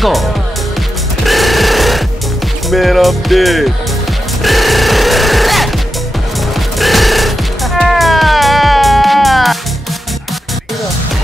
go. Man, I'm dead.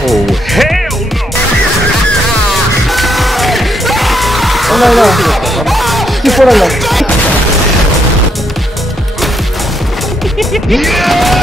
Oh, hell no! Wala na. Tipo na lang. Damn,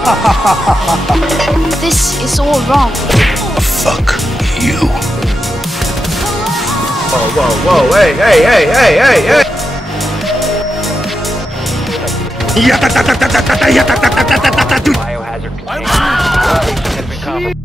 This is all wrong. Fuck you. Whoa, whoa, whoa, hey, hey, hey, hey, hey, hey! Biohazard container. Location has been compromised.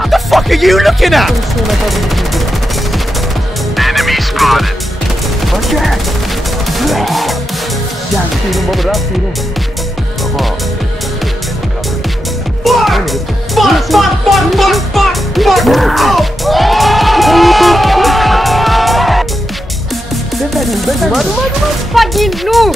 What the fuck are you looking at? what would I feed him? A Fuck! Fuck! Fuck, fuck, fuck, fuck, fuck, fuck! Oh! oh! This is better. Motherfucking noob!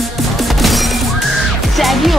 Saggy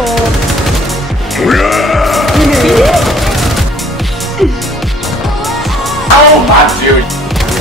Oh my dude!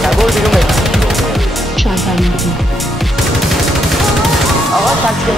I go to the Shut up,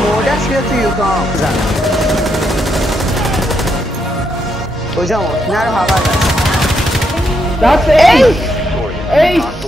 Młoda świeciłką. Hocam nerede haber? That's ace! Ace!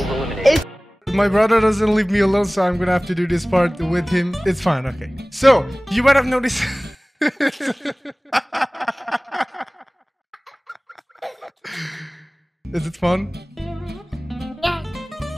My brother doesn't leave me alone, so I'm gonna have to do this part with him. It's fine, okay. So, you might have noticed... Is it fun?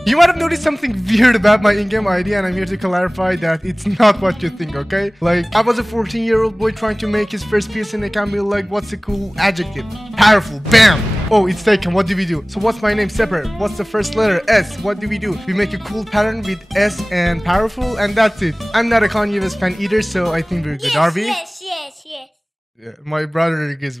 You might have noticed something weird about my in-game ID and I'm here to clarify that it's not what you think, okay? Like, I was a 14-year-old boy trying to make his first piece PSN account be like, what's a cool adjective? Powerful, bam! Oh, it's taken, what do we do? So what's my name separate? What's the first letter? S, what do we do? We make a cool pattern with S and powerful and that's it. I'm not a Kanye West fan either, so I think we're good, are we? Yes, yes, yes. Yeah, my brother is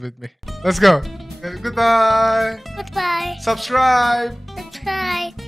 with me. Let's go. Uh, goodbye. Goodbye. Subscribe. Subscribe.